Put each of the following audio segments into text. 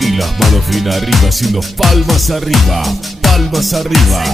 Y las manos bien arriba, haciendo palmas arriba, palmas arriba.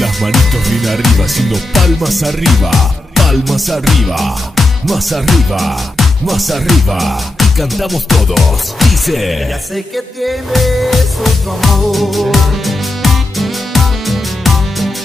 Las manitos bien arriba, haciendo palmas arriba, palmas arriba, más arriba, más arriba. Y cantamos todos, dice. Ya sé que tienes otro amor.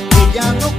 Que ya no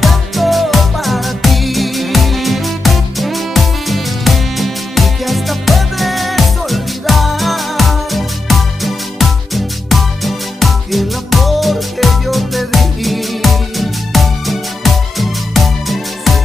El amor que yo te dije,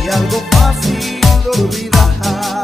y algo fácil, dormida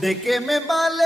de qué me vale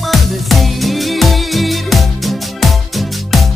maldecir.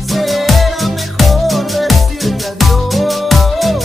Será mejor decirte a Dios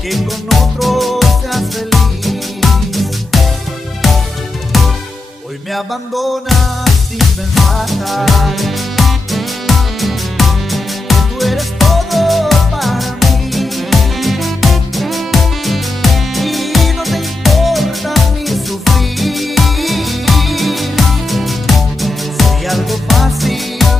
que con otros seas feliz. Hoy me abandoné.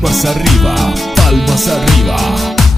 Palmas arriba, palmas arriba,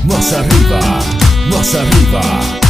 más arriba, más arriba.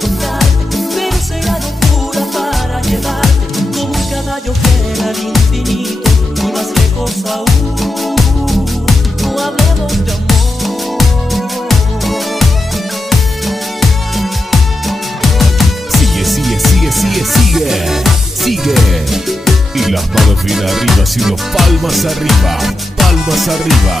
Y las manos bien arriba, sino palmas arriba, palmas arriba.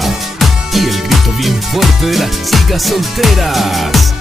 Y el grito bien fuerte de las chicas solteras.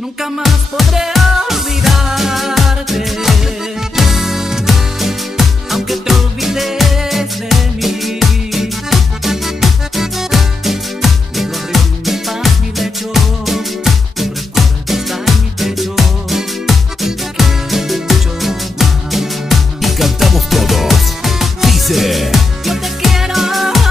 Nunca más podré.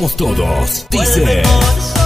In the